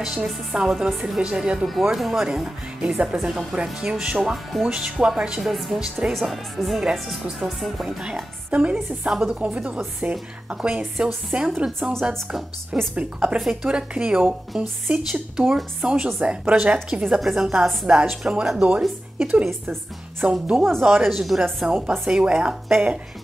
Oeste nesse sábado na cervejaria do Gordo em Lorena. Eles apresentam por aqui o show acústico a partir das 23 horas. Os ingressos custam 50 reais. Também nesse sábado convido você a conhecer o centro de São José dos Campos. Eu explico. A prefeitura criou um City Tour São José, projeto que visa apresentar a cidade para moradores e turistas. São duas horas de duração, o passeio é a pé,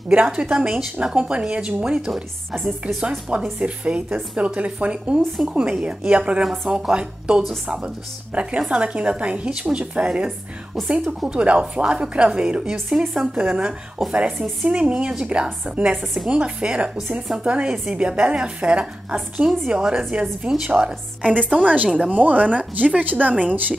gratuitamente na companhia de monitores. As inscrições podem ser feitas pelo telefone 156 e a programação ocorre todos os sábados. Para a criançada que ainda está em ritmo de férias, o Centro Cultural Flávio Craveiro e o Cine Santana oferecem cineminha de graça. Nessa segunda-feira, o Cine Santana exibe A Bela e a Fera às 15 horas e às 20 horas. Ainda estão na agenda Moana, Divertidamente,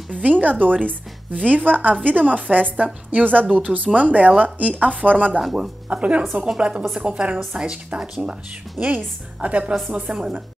Vingadores, Viva a Vida é uma Festa e os adultos Mandela e A Forma d'Água. A programação completa você confere no site que está aqui embaixo. E é isso, até a próxima semana.